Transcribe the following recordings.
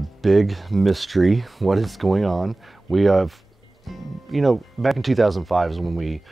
the big mystery. What is going on? We have, you know, back in 2005 is when we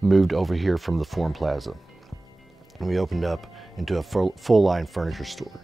moved over here from the Forum Plaza. And we opened up into a full, line furniture store.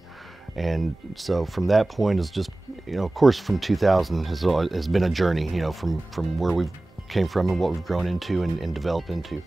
And so from that point is just, you know, of course from 2000 has, has been a journey, you know, from, from where we came from and what we've grown into and, and developed into.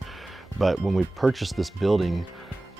But when we purchased this building,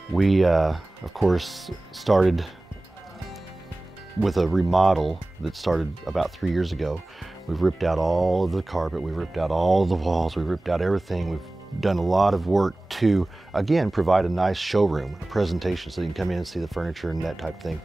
we, uh, of course, started with a remodel that started about three years ago. We've ripped out all of the carpet, we've ripped out all the walls, we've ripped out everything. We've done a lot of work to, again, provide a nice showroom, a presentation so you can come in and see the furniture and that type of thing.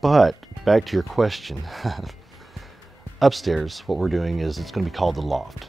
But back to your question. Upstairs, what we're doing is it's going to be called the loft.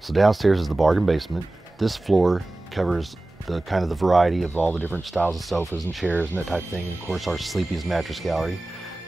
So downstairs is the bargain basement. This floor covers the kind of the variety of all the different styles of sofas and chairs and that type of thing. Of course, our Sleepy's mattress gallery.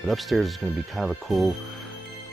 But upstairs is going to be kind of a cool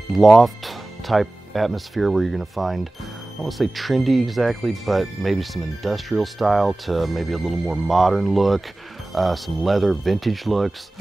loft type atmosphere where you're going to find, I won't say trendy exactly, but maybe some industrial style to maybe a little more modern look, uh, some leather vintage looks.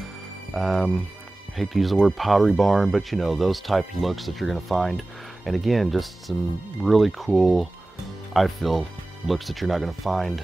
Um, hate to use the word pottery barn, but you know, those type of looks that you're going to find. And again, just some really cool, I feel, looks that you're not going to find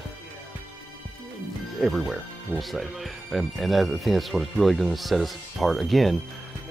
everywhere, we'll say. And, and I think that's what's really going to set us apart again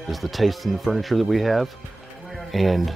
is the taste in the furniture that we have and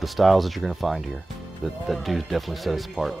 the styles that you're going to find here that, that do definitely set us apart.